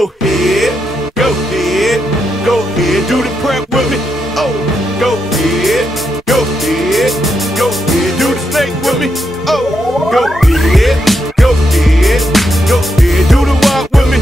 Go ahead, go ahead, go ahead, do the prep with me. Oh, go ahead, go ahead, go ahead, do the snake with me. Oh, go ahead, go ahead, go ahead, do the walk with me.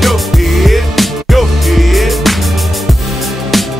Go ahead, go ahead,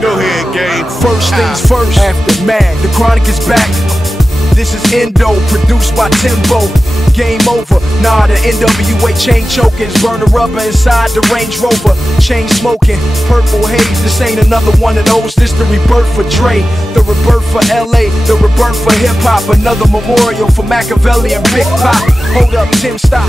go ahead, gang. First things ah. first, aftermath. The chronic is back. This is Endo, produced by Timbo. Game over. Nah, the NWA chain choking. Burning rubber inside the Range Rover. Chain smoking. Purple haze. This ain't another one of those. This the rebirth for Dre. The rebirth for LA. The rebirth for hip hop. Another memorial for Makaveli and Big Pop. Hold up, Tim, stop.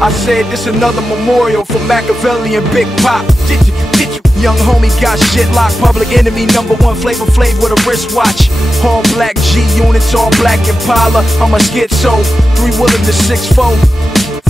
I said this another memorial for Makaveli and Big Pop. Did you, did you? Young homie got shit locked. Public enemy number one flavor flav with a wristwatch. All black G units, all black Impala. I'm a schizo. Three willing to six four.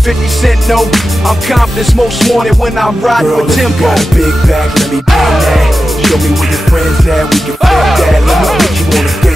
50 cent no. I'm confident most wanted when I'm riding Girl, with Timbo. got a big bag, let me bring that. Show me where your friends at, we can flip that. Let me put you on the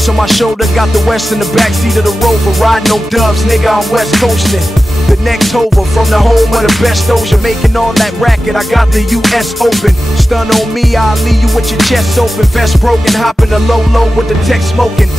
west on my shoulder, got the west in the backseat of the rover. Riding no dubs, nigga, I'm west coasting. The next over from the home of the best Doja, making all that racket. I got the US open. Stun on me, I'll leave you with your chest open. Vest broken, hopping the low low with the tech smoking.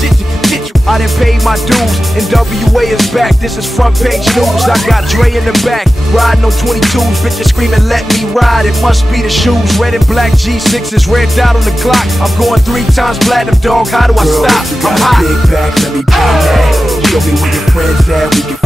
Did you, did you? I didn't pay my dues, and WA is back. This is front page news. I got Dre in the back, riding on 22s. Bitches screaming, let me ride. It must be the shoes. Red and black G6s, red dot on the clock. I'm going three times platinum, dog. How do I Girl, stop? I'm hot. big back, let me bring that. Show me where your friends at, we can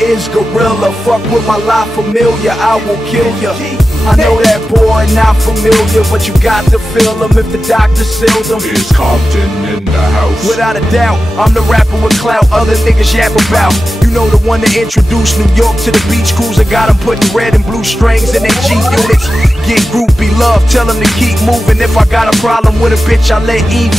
is gorilla. Fuck with my life familiar, I will kill ya. I know that boy not familiar, but you got to feel him if the doctor sealed him. Is Compton in the house? Without a doubt, I'm the rapper with clout other niggas yap about. You know the one that introduced New York to the beach cruiser, got 'em putting red and blue strings in their G units. Get groupie love, tell 'em to keep moving. If I got a problem with a bitch, I let Eve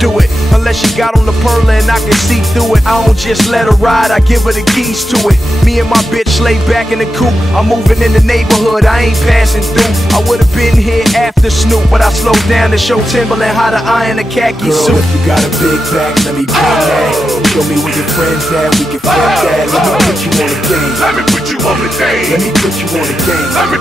do it. Unless she got on the pearl and I can see through it. I don't just let her ride, I give her the keys to it. Me and my bitch lay back in the coupe. I'm moving in the neighborhood, I ain't passing through. I would've been here after Snoop, but I slowed down to show Timbaland how to iron a khaki Girl, suit. If you got a big back, let me bring oh. that. Show me where your friends at, we can flip oh. that. Let me put you on the game. Let me put you on the game. Let me put you on the game. Let me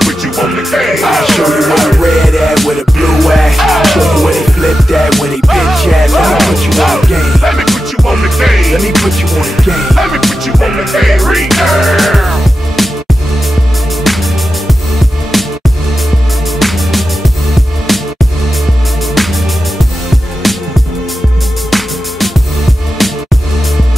put you on the game. I'll show you where the red at, where the blue at. Oh. Show you where they flip at, where they bitch at. Let me oh. put you on the oh. game. Let me put you on the game. Let me put you on the game.